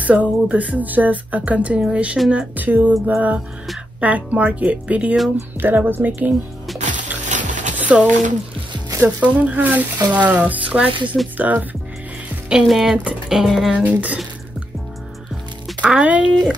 so this is just a continuation to the back market video that I was making. So the phone had a lot of scratches and stuff in it and I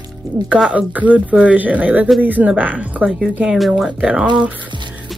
got a good version. Like look at these in the back. Like you can't even wipe that off.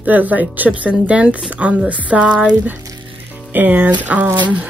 There's like chips and dents on the side and um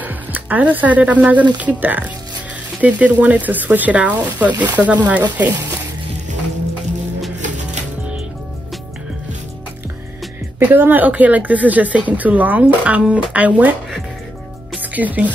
I decided I'm not gonna keep that they did wanted to switch it out but because I'm like okay. Because I'm like okay like this is just taking too long. Um I went excuse me.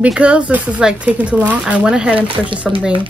Because this is like taking too long I went ahead and purchased something.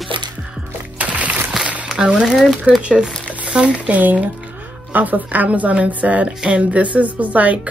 I went ahead and purchased something off of Amazon instead and this is was like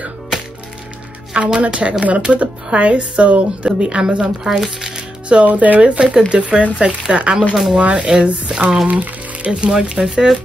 I want to check I'm gonna put the price so there'll be Amazon price. So there is like a difference like the Amazon one is um is more expensive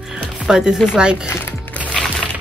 but this is like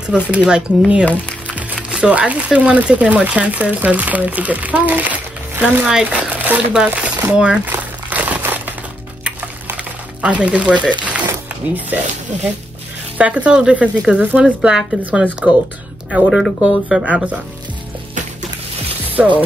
supposed to be like new. So I just didn't want to take any more chances so I just wanted to get the phone. And I'm like 40 bucks more. I think it's worth it. We said okay? So I can tell the difference because this one is black and this one is gold. I ordered the gold from Amazon so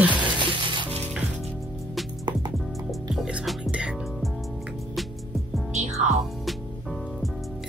it's probably dead.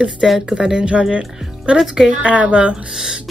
It's dead because I didn't charge it. But it's okay. I have a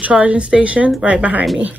charging station right behind me.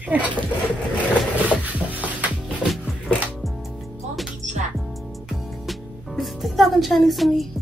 Is this talking Chinese to me?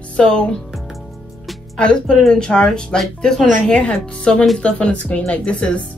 So I just put it in charge. Like this one right here had so many stuff on the screen. Like this is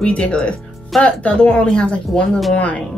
ridiculous. But the other one only has like one little line.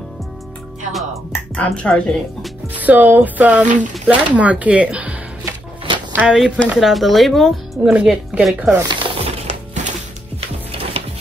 Hello. I'm charging it. So from Back Market, I already printed out the label. I'm gonna get get it cut up.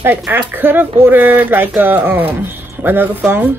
Like I could have ordered like a um another phone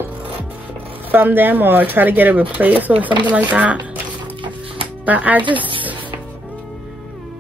from them or try to get it replaced or something like that. But I just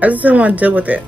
I just didn't want to deal with it.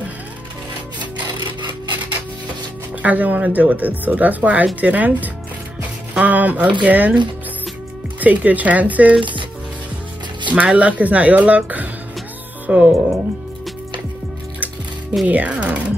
I didn't want to deal with it. So that's why I didn't. Um, again, take your chances. My luck is not your luck. So, yeah.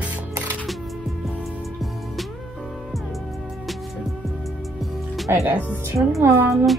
Alright guys, let's turn on.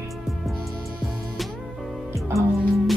Um,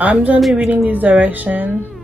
I'm gonna be reading these directions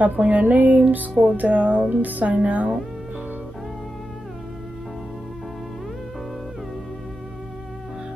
tap on your name scroll down sign out.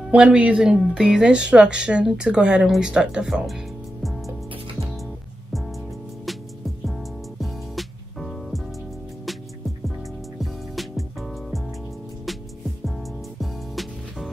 I'm going to be using these instructions to go ahead and restart the phone.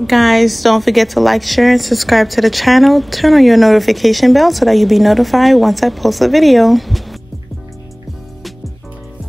Guys don't forget to like share and subscribe to the channel. Turn on your notification bell so that you'll be notified once i post a video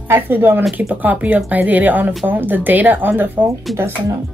actually do I want to keep a copy of my data on the phone the data on the phone? That's no.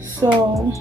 So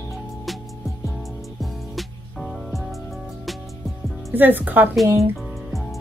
it says copying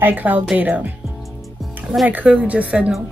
iCloud data but I clearly just said no.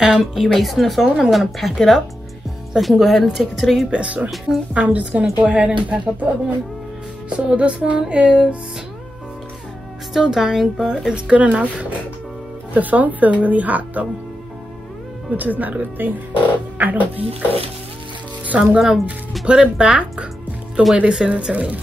I'm erasing the phone I'm gonna pack it up so I can go ahead and take it to the UPS store. I'm just gonna go ahead and pack up the other one. So this one is still dying, but it's good enough. The phone feels really hot though, which is not a good thing, I don't think. So I'm gonna put it back the way they sent it to me.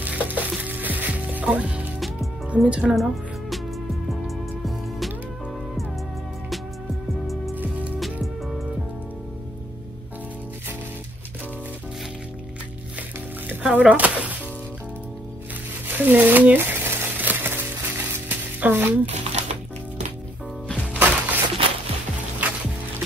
Oh, let me turn it off. Power off. And then here, um,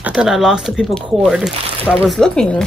I thought I lost the paper cord, so I was looking.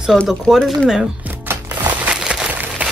So the cord is in there.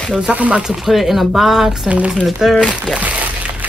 They was talking about to put it in a box and this and the third. Yeah,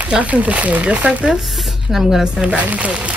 y'all sent it to me just like this, and I'm gonna send it back into this.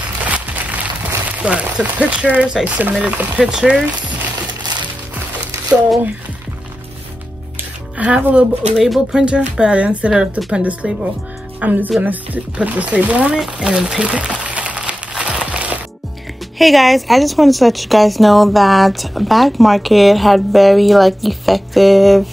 So I took pictures. I submitted the pictures. So I have a little label printer, but I didn't set it up to print this label. I'm just gonna put the label on it and tape it. Hey guys, I just wanted to let you guys know that Back Market had very like effective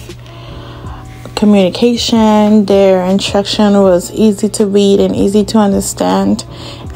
communication. Their instruction was easy to read and easy to understand.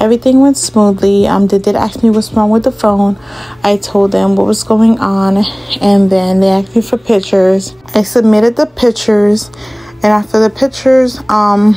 Everything went smoothly. Um, they did ask me what's wrong with the phone. I told them what was going on, and then they asked me for pictures. I submitted the pictures, and after the pictures, um,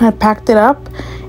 I packed it up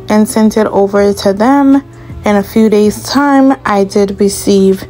and sent it over to them. In a few days' time, I did receive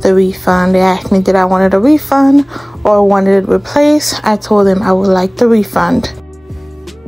the refund. They asked me did I wanted a refund or wanted it replaced. I told them I would like the refund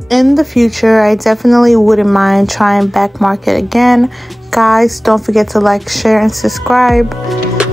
in the future, I definitely wouldn't mind trying back market again. Guys, don't forget to like, share, and subscribe.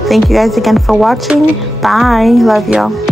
Thank you guys again for watching. Bye. Love y'all.